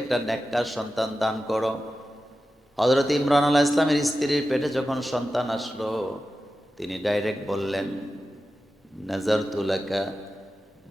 একটা নেককার সন্তান দান করো। হজরত ইমরান আল্লাহ ইসলামের স্ত্রীর পেটে যখন সন্তান আসলো, তিনি ডাইরেক্ট বললেন নজর তুলাকা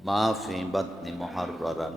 মাফি বাতনি মহারান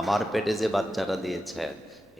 আমার পেটে যে বাচ্চাটা দিয়েছেন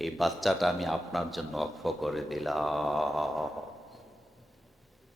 এই বাচ্চাটা আমি আপনার জন্য অক্ষ করে দিলাম।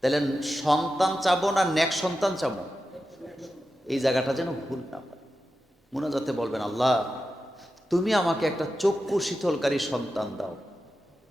তাহলে সন্তান চাবো না নেক সন্তান চাবো? এই জায়গাটা যেন ভুল না হয়। মুনাজাতে বলবেন, আল্লাহ, তুমি আমাকে একটা চক্ষু শীতলকারী সন্তান দাও।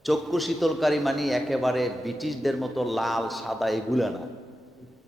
চক্ষু শীতলকারী মানে একেবারে ব্রিটিশদের মতো লাল, সাদা, এগুলা না।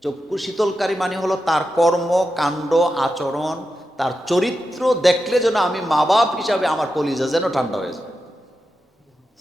চক্ষু শীতলকারী মানে হলো তার কর্ম, কাণ্ড, আচরণ, তার চরিত্র দেখলে যেন আমি মা বাপ হিসাবে আমার কলিজা যেন ঠান্ডা হয়ে যায়।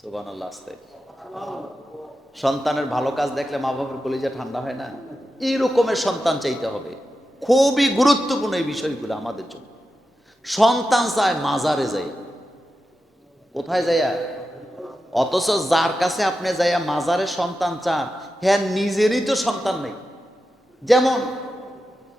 সোবান আল্লাহ আস্তে। সন্তানের ভালো কাজ দেখলে মা বাবার কলিজা ঠান্ডা হয় না? এই রকমের সন্তান চাইতে হবে। খুবই গুরুত্বপূর্ণ এই বিষয়গুলো আমাদের জন্য। সন্তান চায় মাজারে যাই কোথায় যাইয়া? অথচ যার কাছে আপনি যাইয়া মাজারে সন্তান চান হ্যাঁ নিজেরই তো সন্তান নেই। যেমন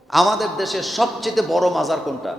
আমাদের দেশের সবচেয়ে বড় মাজার কোনটা?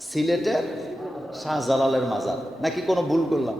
সিলেটের শাহজালালের মাজার। নাকি কোনো ভুল করলাম?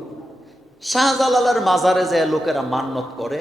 শাহজালালের মাজারে যায় লোকেরা মান্যত করে,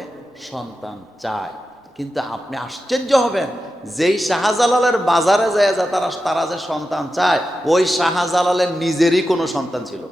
সন্তান চায়। কিন্তু আপনি আশ্চর্য হবেন, যেই শাহজালালের বাজারে যায় যা তারা তারা যে সন্তান চায়, ওই শাহজালালের নিজেরই কোনো সন্তান ছিল।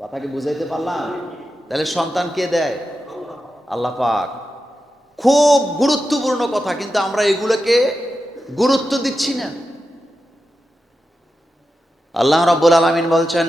কথা কি বুঝাইতে পারলাম? তাহলে সন্তান কে দেয়? আল্লাহ পাক। খুব গুরুত্বপূর্ণ কথা, কিন্তু আমরা এগুলোকে গুরুত্ব দিচ্ছি না। আল্লাহ রাব্বুল আলামিন বলছেন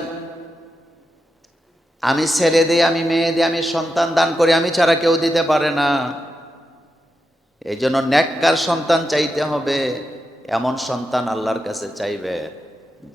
আমি ছেলে দিই আমি মেয়ে দিই আমি সন্তান দান করি, আমি ছাড়া কেউ দিতে পারে না। এই জন্য ন্যাক্কার সন্তান চাইতে হবে। এমন সন্তান আল্লাহর কাছে চাইবে,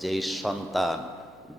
যেই সন্তান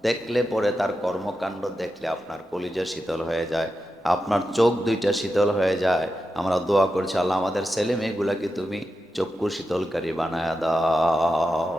দেখলে পরে তার কর্মকাণ্ড দেখলে আপনার কলিজা শীতল হয়ে যায়, আপনার চোখ দুইটা শীতল হয়ে যায়। আমরা দোয়া করছি, আল্লাহ আমাদের ছেলে মেয়েগুলাকে তুমি চক্ষু শীতলকারী বানায় দাও।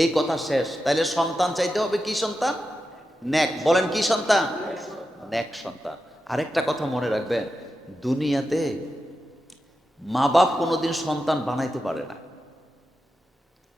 এই কথা শেষ। তাইলে সন্তান চাইতে হবে কি সন্তান? ন্যাক বলেন কি সন্তান? ন্যাক সন্তান। আরেকটা কথা মনে রাখবেন, দুনিয়াতে মা বাপ কোনোদিন সন্তান বানাইতে পারে না।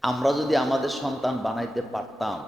আমরা যদি আমাদের সন্তান বানাইতে পারতাম,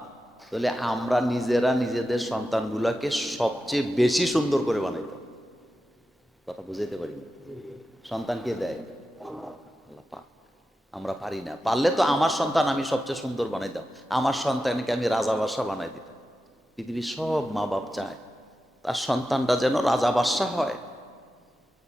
তাহলে আমরা নিজেরা নিজেদের সন্তানগুলোকে সবচেয়ে বেশি সুন্দর করে বানাইতাম। কথা বুঝাইতে পারি না? সন্তান কে দেয়? আমরা পারি না। পারলে তো আমার সন্তান আমি সবচেয়ে সুন্দর বানাইতাম। আমার সন্তানকে আমি রাজা বাদশাহ বানাই দিতাম। পৃথিবীর সব মা বাপ চায়, তার সন্তানটা যেন রাজা বাদশাহ হয়।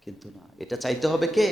কিন্তু না, এটা চাইতে হবে কে?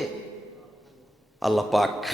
আল্লাহ পাক।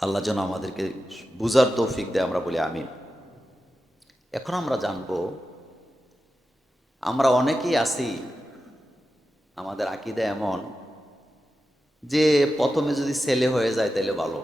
আল্লাহ যেন আমাদেরকে বুজার তৌফিক দেয়, আমরা বলি আমিন। এখন আমরা জানব, আমরা অনেকেই আছি, আমাদের আকিদা এমন যে প্রথমে যদি ছেলে হয়ে যায় তাহলে ভালো।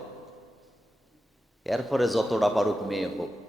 এরপরে যতটা পারুক মেয়ে হোক।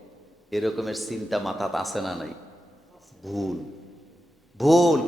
এরকমের চিন্তা মাথাতে আসে না নাই? ভুল। ভুল।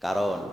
কারণ,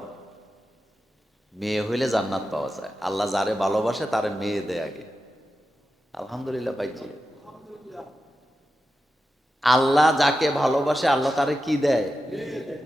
মেয়ে হইলে জান্নাত পাওয়া যায়। আল্লাহ যারে ভালোবাসে, তারে মেয়ে দেয় আগে। আলহামদুলিল্লাহ পাইছি। আল্লাহ যাকে ভালোবাসে, আল্লাহ তারে কি দেয়?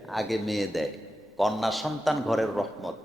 আগে মেয়ে দেয়। কন্যা সন্তান ঘরের রহমত।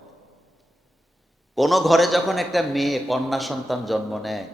কোন ঘরে যখন একটা মেয়ে কন্যা সন্তান জন্ম নেয়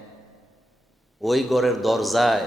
ওই ঘরের দরজায়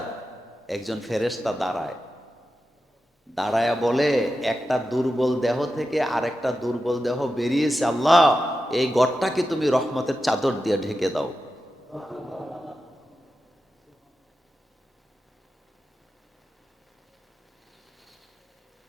একজন ফেরেশতা দাঁড়ায়। দাঁড়ায়া বলে, একটা দুর্বল দেহ থেকে আরেকটা দুর্বল দেহ বেরিয়েছে, আল্লাহ! এই গড়টাকে তুমি রহমতের চাদর দিয়ে ঢেকে দাও।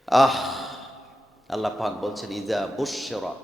আহ, আল্লাহ পাক বলছেন, ইজা বুশরা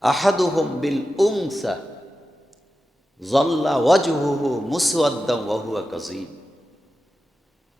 আহাদুহুম বিল উংসা জল্লা ওয়াজহুহু মুসওয়াদ্দাম ওয়া হুয়া কাযীম।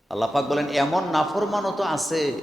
আল্লাহ পাক বলেন, এমন নাফরমানও তো আছে।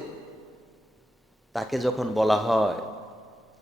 তাকে যখন বলা হয়,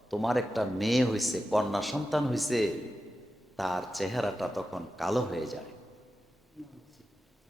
তোমার একটা মেয়ে হইছে, কন্যা সন্তান হইছে, তার চেহারাটা তখন কালো হয়ে যায়।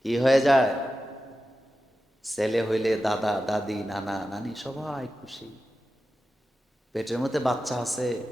কি হয়ে যায়? ছেলে হইলে দাদা, দাদি, নানা, নানি সবাই খুশি। পেটের মধ্যে বাচ্চা আছে।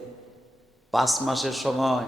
পাঁচ মাসের সময়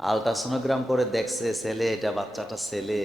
আলট্রাসোনোগ্রাম করে দেখছে, ছেলে, এটা বাচ্চাটা ছেলে।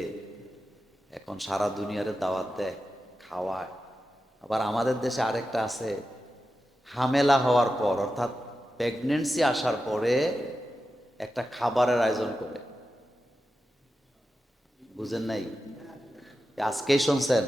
এখন সারা দুনিয়ারে দাওয়াত দেয়, খাওয়ায়। আবার আমাদের দেশে আরেকটা আছে, হামেলা হওয়ার পর, অর্থাৎ প্রেগনেন্সি আসার পরে একটা খাবারের আয়োজন করে। বুঝেন নাই? আজকেই শুনছেন?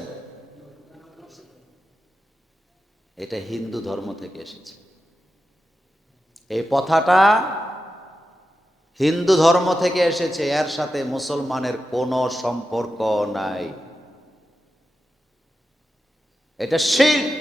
এটা হিন্দু ধর্ম থেকে এসেছে। এই কথাটা হিন্দু ধর্ম থেকে এসেছে, এর সাথে মুসলমানের কোনো সম্পর্ক নাই। এটা শির্ক।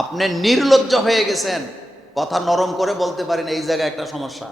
আপনি নির্লজ্জ হয়ে গেছেন, কথা নরম করে বলতে পারেন এই জায়গায় একটা সমস্যা।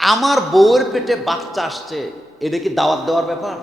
আমার বউয়ের পেটে বাচ্চা আসছে, এটা কি দাওয়াত দেওয়ার ব্যাপার?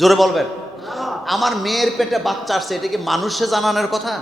জোরে বলবেন। আমার মেয়ের পেটে বাচ্চা আসছে, এটা কি মানুষে জানানোর কথা?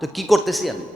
তো কি করতেছি আমি?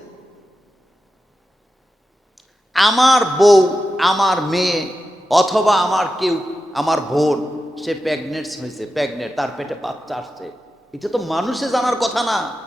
আমার বউ, আমার মেয়ে অথবা আমার কেউ, আমার বোন, সে প্রেগনেন্টস হয়েছে প্রেগনেন্ট তার পেটে বাচ্চা আসছে। এটা তো মানুষে জানার কথা না।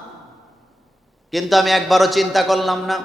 কিন্তু আমি একবারও চিন্তা করলাম না।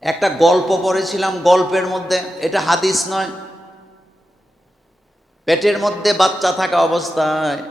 একটা গল্প পড়েছিলাম গল্পের মধ্যে, এটা হাদিস নয়। পেটের মধ্যে বাচ্চা থাকা অবস্থায়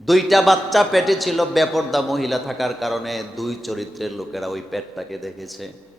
দুইটা বাচ্চা পেটে ছিল, বেপর্দা মহিলা থাকার কারণে দুই চরিত্রের লোকেরা ওই পেটটাকে দেখেছে।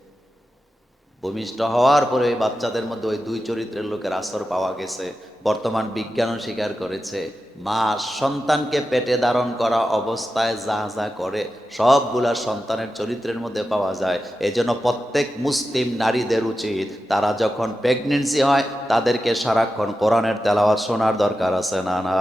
ভূমিষ্ঠ হওয়ার পরে বাচ্চাদের মধ্যে ওই দুই চরিত্রের লোকের আসর পাওয়া গেছে। বর্তমান বিজ্ঞানও স্বীকার করেছে, মা সন্তানকে পেটে ধারণ করা অবস্থায় যা যা করে, সবগুলা সন্তানের চরিত্রের মধ্যে পাওয়া যায়। এই জন্য প্রত্যেক মুসলিম নারীদের উচিত, তারা যখন প্রেগনেন্সি হয়, তাদেরকে সারাক্ষণ কোরআনের তেলাওয়াত শোনার দরকার আছে না না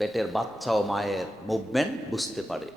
পেটের বাচ্চা ও মায়ের মুভমেন্ট বুঝতে পারে।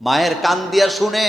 মায়ের কান দিয়া শুনে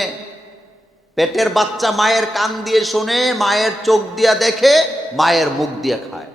পেটের বাচ্চা মায়ের কান দিয়ে শুনে, মায়ের চোখ দিয়া দেখে, মায়ের মুখ দিয়ে খায়।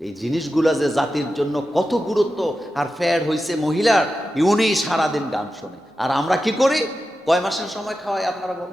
এই জিনিসগুলা যে জাতির জন্য কত গুরুত্ব, আর ফ্যাড হয়েছে মহিলার, ইউনি সারাদিন গান শোনে। আর আমরা কি করি? কয় মাসের সময় খাওয়াই আপনারা বলুন?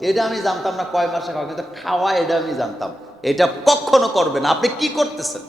এটা আমি জানতাম না, কয় মাসে খাওয়া কিন্তু খাওয়া এটা আমি জানতাম। এটা কখনো করবে না। আপনি কি করতেছেন?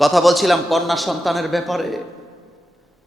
কথা বলছিলাম কন্যা সন্তানের ব্যাপারে।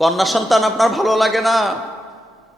কন্যা সন্তান আপনার ভালো লাগে না?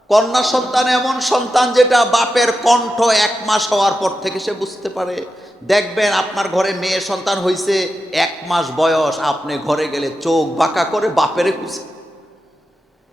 কন্যা সন্তান এমন সন্তান যেটা বাপের কণ্ঠ এক মাস হওয়ার পর থেকে সে বুঝতে পারে। দেখবেন আপনার ঘরে মেয়ে সন্তান হয়েছে এক মাস বয়স, আপনি ঘরে গেলে চোখ বাঁকা করে বাপের খুঁজে।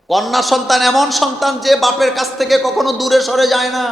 কন্যা সন্তান এমন সন্তান যে বাপের কাছ থেকে কখনো দূরে সরে যায় না।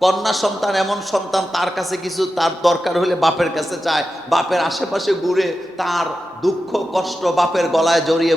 কন্যা সন্তান, এমন সন্তান তার কাছে কিছু, তার দরকার হলে বাপের কাছে চায়। বাপের আশেপাশে ঘুরে তার দুঃখ, কষ্ট বাপের গলায় জড়িয়ে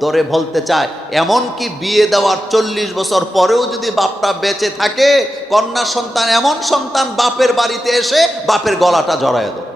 ধরে বলতে চায়। এমন কি বিয়ে দেওয়ার চল্লিশ বছর পরেও যদি বাপটা বেঁচে থাকে, কন্যা সন্তান, এমন সন্তান বাপের বাড়িতে এসে বাপের গলাটা জড়ায় ধরে।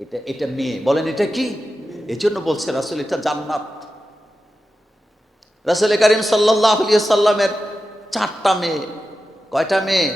এটা এটা মেয়ে। বলেন, এটা কি? এই জন্য বলছে রাসুল, এটা জান্নাত। রাসুল করিম সাল্লাহ সাল্লামের চারটা মেয়ে। কয়টা মেয়ে?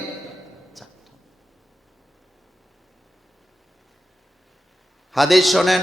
হাদিস শোনেন,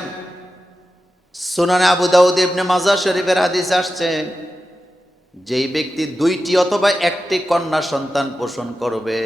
সুনানে আবু দাউদ ইবনে মাজা শরীফের হাদিস আসছে, যেই ব্যক্তি দুইটি অথবা একটি কন্যা সন্তান পোষণ করবে,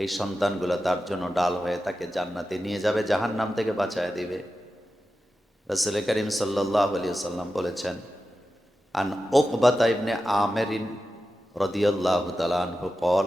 এই সন্তানগুলো তার জন্য ডাল হয়ে তাকে জান্নাতে নিয়ে যাবে জাহান নাম থেকে বাঁচায় দিবে। রসুল করিম সাল্লাহ আলিয়া সাল্লাম বলেছেন, আন ওকবাতা ইবনে আমেরিন রদিয়াল্লাহ তালাহ কল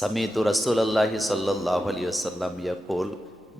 সামিত রসুল্লাহ সাল্লাহ আলী আসাল্লাম ইয়াকুল,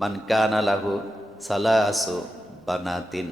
মান কান আলাহু সালাসু বানাতিন।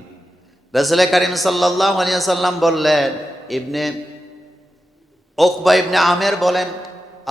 রসুল করিম সাল্লাহ আলী বললেন, ইবনে ওকবা ইবনে আমের বলেন,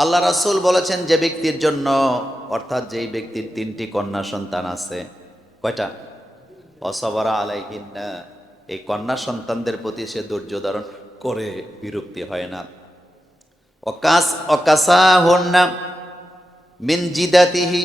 আল্লাহ রাসুল বলেছেন যে ব্যক্তির জন্য, অর্থাৎ যেই ব্যক্তির তিনটি কন্যা সন্তান আছে, কয়টা? অসবরা আলাইহিন্না, এই কন্যা সন্তানদের প্রতি সে ধৈর্য ধারণ করে বিরক্তি হয় না। অকাস অকাসা হন্না মিন জিদাতিহি।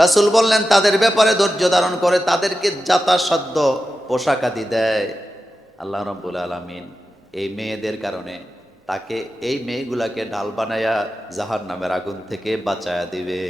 রাসুল বললেন, তাদের ব্যাপারে ধৈর্য ধারণ করে তাদেরকে যাতাসাধ্য পোশাক আদি দেয়। আল্লাহ রব্বুল আলমিন এই মেয়েদের কারণে তাকে এই মেয়েগুলাকে ডাল বানায়া জাহার নামের আগুন থেকে বাঁচায়া দিবে।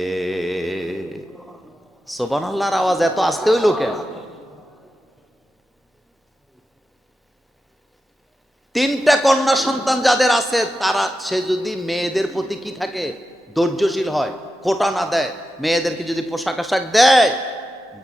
সোবান আল্লাহর আওয়াজ এত আসতে হইল কেন? তিনটা কন্যা সন্তান যাদের আছে, তারা, সে যদি মেয়েদের প্রতি কি থাকে? ধৈর্যশীল হয়, খোটা না দেয়। মেয়েদেরকে যদি পোশাক আশাক দেয়,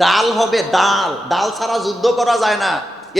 ডাল হবে ডাল। ডাল ছাড়া যুদ্ধ করা যায় না।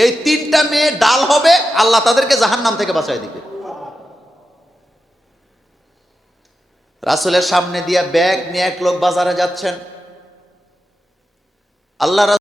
এই তিনটা মেয়ে ডাল হবে, আল্লাহ তাদেরকে জাহান নাম থেকে বাঁচাই দিবে। রাসুলের সামনে দিয়ে ব্যাগ নিয়ে এক লোক বাজারে যাচ্ছেন। আল্লাহ